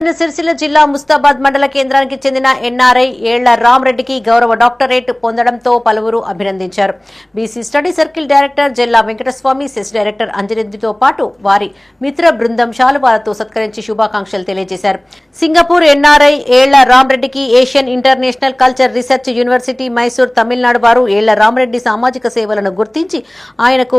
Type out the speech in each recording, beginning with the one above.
సిరిసిల్ల జిల్లా ముస్తాబాద్ మండల కేంద్రానికి చెందిన ఎన్ఆర్ఐ ఏళ్ళ రామరెడ్డికి గౌరవ డాక్టరేట్ పొందడంతో పలువురు అభినందించారు. బీసీ స్టడీ సర్కిల్ డైరెక్టర్ జిల్లా వెంకటస్వామి సెస్ డైరెక్టర్ అంజరెడ్డితో పాటు వారి మిత్ర బృందం శాలువాలతో సత్కరించి శుభాకాంక్షలు తెలియజేశారు. సింగపూర్ ఎన్ఆర్ఐ ఏళ్ళ రామరెడ్డికి Asian international culture research university Mysore Tamil Nadu వారు ఏళ్ళ రామరెడ్డి సామాజిక సేవలను గుర్తించి ఆయనకు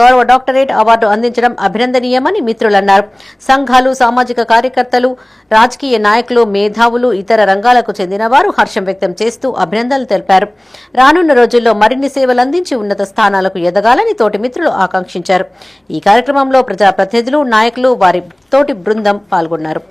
గౌరవ డాక్టరేట్ అవార్డు అందించడం అభినందనీయమని మిత్రులన్నారు. సంఘాలు సామాజిక కార్యకర్తలు రాజకీయ రాజకీయ నాయకులు మేధావులు ఇతర రంగాలకు చెందిన వారు హర్షం వ్యక్తం చేస్తూ అభినందనలు తెలిపారు. రానున్న రోజుల్లో మరిన్ని సేవలు అందించి ఉన్నత స్థానాలకు ఎదగాలని తోటి మిత్రులు ఆకాంక్షించారు. ఈ కార్యక్రమంలో ప్రజాప్రతినిధులు నాయకులు వారి తోటి బృందం పాల్గొన్నారు.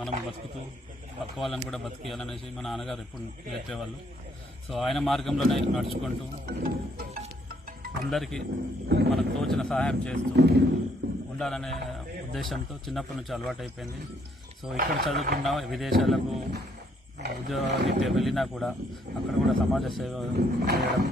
మనం బతుకుతూ పక్క వాళ్ళని కూడా బతికేయాలనేసి మా నాన్నగారు ఎప్పుడు నేర్పేవాళ్ళు సో ఆయన మార్గంలోనే నడుచుకుంటూ అందరికీ మనకు తోచిన సహాయం చేస్తూ ఉండాలనే ఉద్దేశంతో చిన్నప్పటి నుంచి అలవాటు అయిపోయింది సో ఇక్కడ చదువుకున్న విదేశాలకు ఉద్యోగరీత్యా వెళ్ళినా కూడా అక్కడ కూడా సమాజ సేవ చేయడం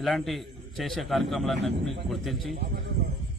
ఇలాంటి చేసే కార్యక్రమాలన్నింటినీ గుర్తించి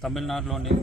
తమిళనాడులోని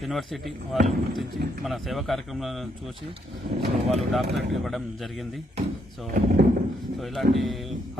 యూనివర్సిటీ వాళ్ళు గుర్తించి మన సేవా కార్యక్రమాలను చూసి సో వాళ్ళు డాక్టరేట్ ఇవ్వడం జరిగింది. సో సో ఇలాంటి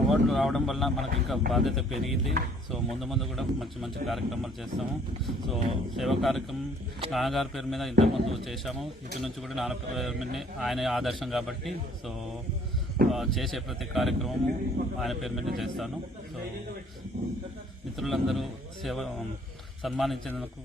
అవార్డులు రావడం వల్ల మనకి ఇంకా బాధ్యత పెరిగింది. సో ముందు ముందు కూడా మంచి మంచి కార్యక్రమాలు చేస్తాము. సో కార్యక్రమం నాన్నగారి పేరు మీద ఇంతకుముందు చేశాము. ఇటు నుంచి కూడా నాన్న పేరు మీదనే ఆయన ఆదర్శం కాబట్టి సో చేసే ప్రతి కార్యక్రమము ఆయన పేరు మీద చేస్తాను. సో మిత్రులందరూ సేవ సన్మానించేందుకు